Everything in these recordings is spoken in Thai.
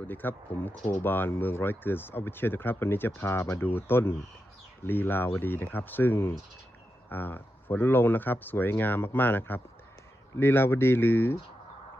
วัสดีครับ ผมโคบานเมืองร้อยเกิดออฟฟิเชียลนะครับ วันนี้จะพามาดูต้นลีลาวดีนะครับ ซึ่งฝนลงนะครับสวยงามมากๆนะครับลีลาวดีหรือ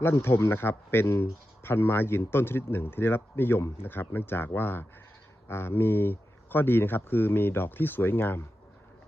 ลั่นทมนะครับ เป็นพันไม้ยืนต้นชนิดหนึ่งที่ได้รับนิยมนะครับ เนื่องจากว่าามีข้อดีนะครับคือมีดอกที่สวยงาม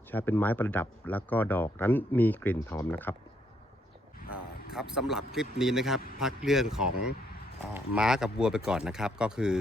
ใช้เป็นไม้ประดับแล้วก็ดอกนั้นมีกลิ่นหอมนะครับครับสำหรับคลิปนี้นะครับพักเรื่องของ ม้ากับวัวไปก่อนนะครับ ก็คือ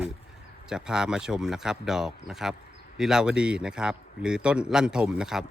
จะพามาชมนะครับดอกนะครับลีลาวดีนะครับ หรือต้นลั่นทมนะครับ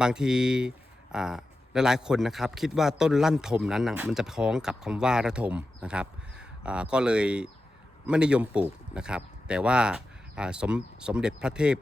บางทีอ่าหลายๆคนนะครับ คิดว่าต้นลั่นทมนั้นมันจะพ้องกับคำว่าระทมนะครับก็เลยไม่นิยมปลูกนะครับ แต่ว่าสมสมเด็จพระเทพ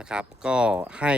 นะครับ ก็ให้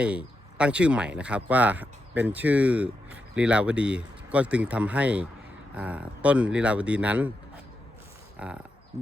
ตั้งชื่อใหม่นะครับว่าเป็นชื่อลีลาวดีก็จึงทำให้ ต้นลีลาวดีนั้น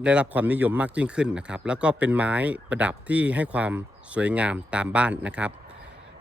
ได้รับความนิยมมากยิ่งขึ้นนะครับ แล้วก็เป็นไม้ประดับที่ให้ความสวยงามตามบ้านนะครับ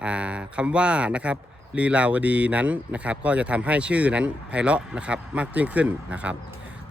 อ่าคำว่านะครับลีลาวดีนั้นนะครับ ก็จะทำให้ชื่อนั้นไพเราะนะครับมากยิ่งขึ้นนะครับ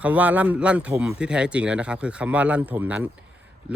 คำว่าลั่นลั่นทมที่แท้จริงแล้วนะครับ คือคำว่าลั่นทมนั้น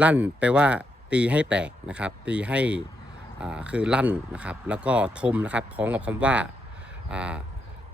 ลั่นแปลว่าตีให้แตกนะครับ ตีให้คือลั่นนะครับ แล้วก็ทมนะครับพร้อมกับคำว่าอ่า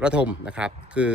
ระทมนะครับ คือ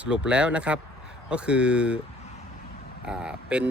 สรุปแล้วนะครับก็คืออเป็น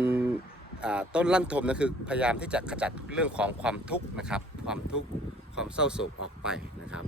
ต้นลั่นทมนะคือพยายามที่จะขจัดเรื่องของความทุกข์นะครับ ความทุกข์ความเศร้าโศกออกไปนะครับ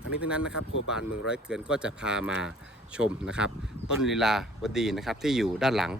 ทั้งนี้ทั้งนั้นนะครับโคบานเมืองร้อยเกินก็จะพามาชมนะครับ ต้นลีลาวดีนะครับที่อยู่ด้านหลัง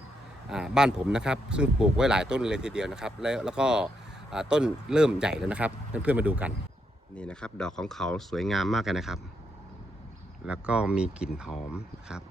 บ้านผมนะครับ ซึ่งปลูกไว้หลายต้นเลยทีเดียวนะครับ แล้วแล้วก็ต้นเริ่มใหญ่แล้วนะครับเพื่อนๆมาดูกันนี่นะครับ ดอกของเขาสวยงามมากเลยนะครับ แล้วก็มีกลิ่นหอมนะครับ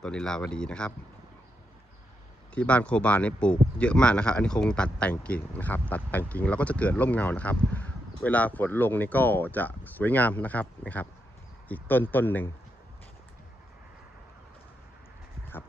ต้นลีลาวดีนะครับ ที่บ้านโคบานเนี่ยปลูกเยอะมากนะครับ อันนี้คงตัดแต่งกิ่งนะครับ ตัดแต่งกิ่งแล้วก็จะเกิดร่มเงานะครับ เวลาฝนลงนี่ก็จะสวยงามนะครับนะครับ อีกต้นต้นหนึ่งครับ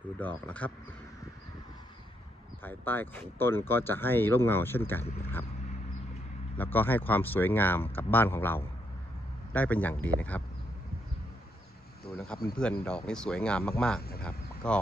ดูดอกนะครับ ภายใต้ของต้นก็จะให้ร่มเงาเช่นกันนะครับ แล้วก็ให้ความสวยงามกับบ้านของเรา ได้เป็นอย่างดีนะครับ ดูนะครับเพื่อนๆดอกนี่สวยงามมากๆนะครับ ก็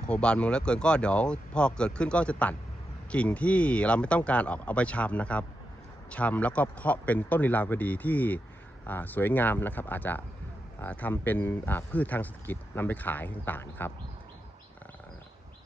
โคบานมืองแล้วเกินก็เดี๋ยวพอเกิดขึ้นก็จะตัดกิ่งที่เราไม่ต้องการออกเอาไปชำนะครับชำแล้วก็เพาะเป็นต้นลีลาวดีที่สวยงามนะครับ อาจจะอ่าทำเป็นพืชทางเศรษฐกิจนำไปขายต่างๆครับ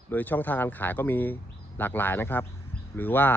โดยช่องทางการขายก็มีหลากหลายนะครับ หรือว่า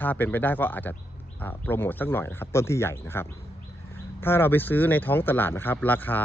ถ้าเป็นไปได้ก็อาจจะโปรโมทสักหน่อยนะครับต้นที่ใหญ่นะครับ ถ้าเราไปซื้อในท้องตลาดนะครับ ราคา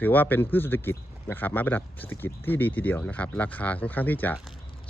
ถือว่าเป็นพืชเศรษฐกิจนะครับไม้ประดับเศรษฐกิจที่ดีทีเดียวนะครับ ราคาค่อนข้างที่จะ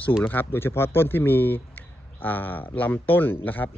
สูงนะครับ โดยเฉพาะต้นที่มีอ่าลำต้นนะครับ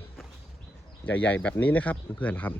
ใหญ่ ๆ แบบนี้นะครับเพื่อนๆครับ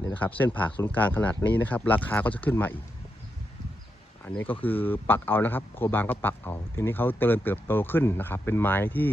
นี่นะครับ เส้นผ่าศูนย์กลางขนาดนี้นะครับ ราคาก็จะขึ้นมาอีก อันนี้ก็คือปักเอานะครับ โคบางก็ปักเอา ทีนี้เขาเติบโตขึ้นนะครับ เป็นไม้ที่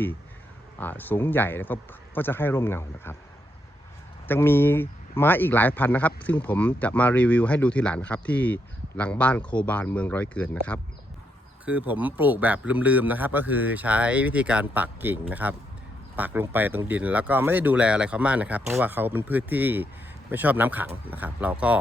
สูงใหญ่แล้วก็ก็จะให้ร่มเงานะครับยังมีไม้อีกหลายพันนะครับ ซึ่งผมจะมารีวิวให้ดูทีหลังนะครับ ที่หลังบ้านโคบานเมืองร้อยเกินนะครับ คือผมปลูกแบบลืมๆนะครับ ก็คือใช้วิธีการปักกิ่งนะครับ ปักลงไปตรงดิน แล้วก็ไม่ได้ดูแลอะไรเขามากนะครับ เพราะว่าเขาเป็นพืชที่ไม่ชอบน้ำขังนะครับ เราก็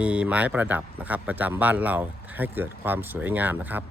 มีไม้ประดับนะครับ ประจำบ้านเราให้เกิดความสวยงามนะครับ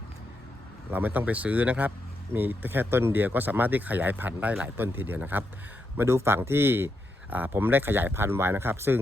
เราไม่ต้องไปซื้อนะครับ มีแค่ต้นเดียวก็สามารถที่ขยายพันธุ์ได้หลายต้นทีเดียวนะครับ มาดูฝั่งที่อ่าผมได้ขยายพันธุ์ไว้นะครับ ซึ่ง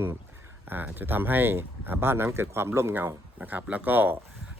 อ่าจะทำให้อ่าบ้านนั้นเกิดความร่มเงานะครับ แล้วก็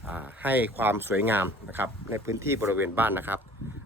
อ่าให้ความสวยงามนะครับในพื้นที่บริเวณบ้านนะครับ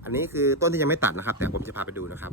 อันนี้คือต้นที่ยังไม่ตัดนะครับ แต่ผมจะพาไปดูนะครับ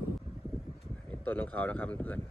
อันนี้ต้นของเขานะครับเพื่อนๆ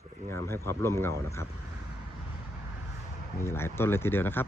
สวยงามให้ความร่มเงานะครับ มีหลายต้นเลยทีเดียวนะครับ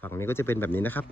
ฝั่งนี้ก็จะเป็นแบบนี้นะครับ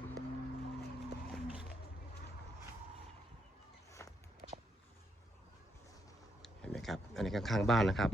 เห็นไหมครับ อันนี้ข้างๆบ้านนะครับ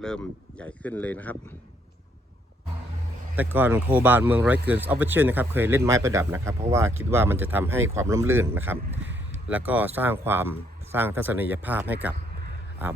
เริ่มใหญ่ขึ้นเลยนะครับ แต่ก่อนโคบานเมืองร้อยเกินออฟฟิเชียลนะครับ เคยเล่นไม้ประดับนะครับ เพราะว่าคิดว่ามันจะทำให้ความร่มรื่นนะครับ แล้วก็สร้างความสร้างทัศนียภาพให้กับ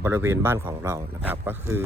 บริเวณบ้านของเรานะครับ ก็คือ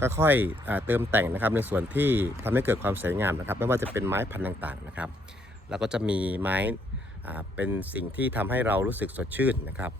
ก็ค่อยอเติมแต่งนะครับในส่วนที่ทำให้เกิดความสวยงามนะครับ ไม่ว่าจะเป็นไม้พันธุ์ต่างๆนะครับ แล้วก็จะมีไม้เป็นสิ่งที่ทำให้เรารู้สึกสดชื่นนะครับ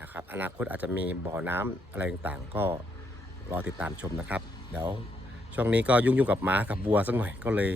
นะครับ อนาคตอาจจะมีบ่อน้ำอะไรต่างๆ ก็รอติดตามชมนะครับ เดี๋ยวช่วงนี้ก็ยุ่งๆกับม้ากับบัวสักหน่อยก็เลย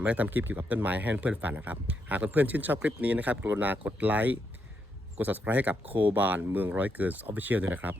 ไม่ได้ทำคลิปเกี่ยวกับต้นไม้ให้เพื่อนๆฟังนะครับ หากเพื่อนๆชื่นชอบคลิปนี้นะครับ กรุณากดไลค์ กด subscribe ให้กับโคบานเมืองร้อยเกิร์ลออฟฟิเชียลด้วยนะครับ